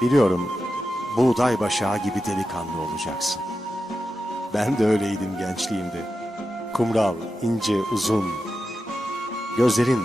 Biliyorum buğday başağı gibi delikanlı olacaksın. Ben de öyleydim gençliğimde. Kumral, ince, uzun. Gözlerin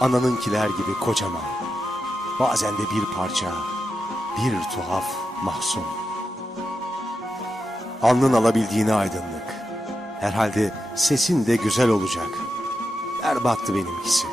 ananınkiler gibi kocaman. Bazen de bir parça, bir tuhaf mahzun. Alnın alabildiğine aydınlık. Herhalde sesin de güzel olacak. Berbattı benimkisi.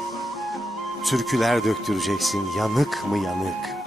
Türküler döktüreceksin yanık mı yanık.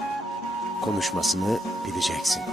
Konuşmasını bileceksin.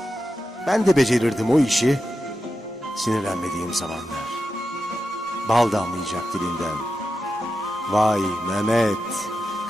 Ben de becerirdim o işi. Sinirlenmediğim zamanlar. Bal damlayacak dilinden. Vay Mehmet,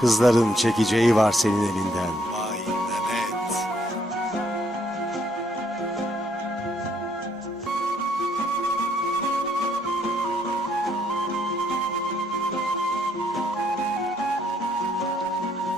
kızların çekeceği var senin elinden. Vay Mehmet.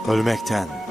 Ölmekten.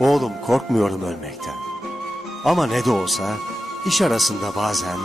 Oğlum korkmuyorum ölmekten. Ama ne de olsa iş arasında bazen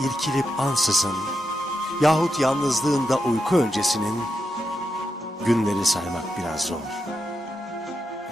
irkilip ansızın yahut yalnızlığında uyku öncesinin günleri saymak biraz zor.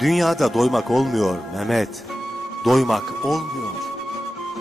Dünyada doymak olmuyor Mehmet. Doymak olmuyor.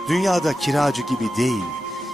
Dünyada kiracı gibi değil,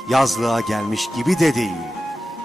yazlığa gelmiş gibi de değil.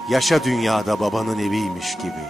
Yaşa dünyada babanın eviymiş gibi.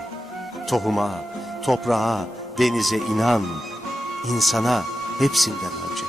Tohuma, toprağa, denize inan, insana hepsinden önce.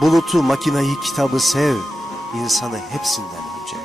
Bulutu, makinayı, kitabı sev, insanı hepsinden önce.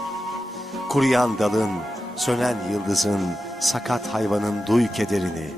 Kuruyan dalın, sönen yıldızın, sakat hayvanın duy kederini.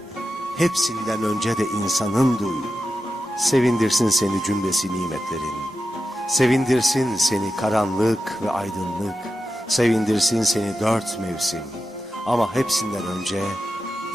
Hepsinden önce de insanın duy. Sevindirsin seni cümlesi nimetlerin. Sevindirsin seni karanlık ve aydınlık. Sevindirsin seni dört mevsim. Ama hepsinden önce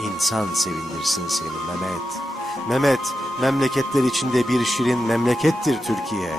insan sevindirsin seni Mehmet. Mehmet, memleketler içinde bir şirin memlekettir Türkiye.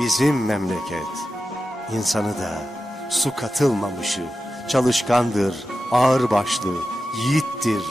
Bizim memleket. İnsanı da su katılmamışı, çalışkandır, ağırbaşlı, yiğittir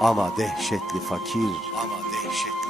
ama dehşetli fakir. Ama dehşetli